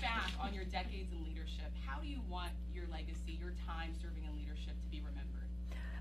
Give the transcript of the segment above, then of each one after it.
back on your decades in leadership, how do you want your legacy, your time serving in leadership to be remembered?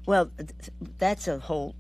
Well, that's a whole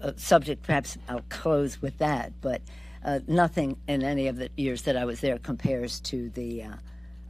uh, subject. Perhaps I'll close with that. But uh, nothing in any of the years that I was there compares to the uh,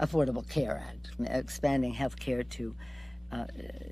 Affordable Care Act, expanding health care to uh,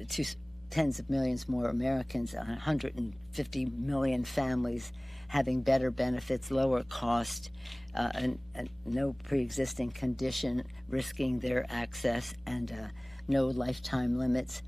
to tens of millions more Americans, 150 million families having better benefits, lower cost, uh, and, and, no pre-existing condition risking their access, and uh, no lifetime limits.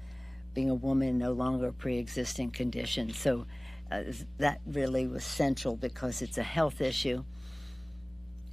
Being a woman, no longer pre-existing condition. So uh, that really was central because it's a health issue.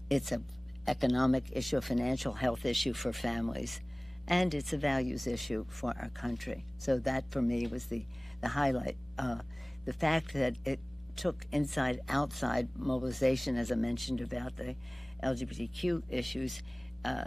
It's an economic issue, a financial health issue for families, and it's a values issue for our country. So that, for me, was the the highlight. Uh, the fact that it took inside outside mobilization, as I mentioned about the LGBTQ issues, uh,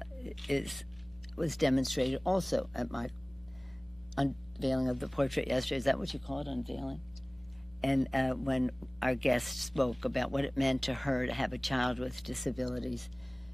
is was demonstrated also at my unveiling of the portrait yesterday. Is that what you call it, unveiling? And uh, when our guest spoke about what it meant to her to have a child with disabilities,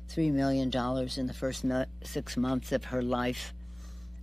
$3 million in the first six months of her life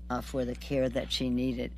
uh, for the care that she needed,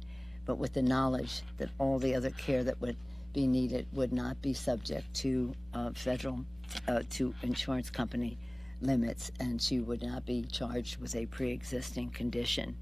but with the knowledge that all the other care that would be needed would not be subject to uh, federal, uh, to insurance company limits, and she would not be charged with a pre existing condition.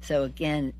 So, again,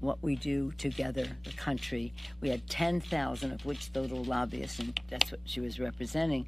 what we do together, the country. We had 10,000, of which the little lobbyist, and that's what she was representing,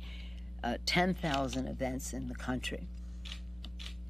uh, 10,000 events in the country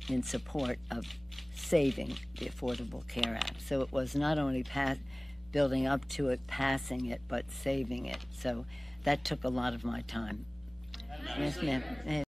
in support of saving the Affordable Care Act. So it was not only pass, building up to it, passing it, but saving it. So that took a lot of my time. Yes, ma'am.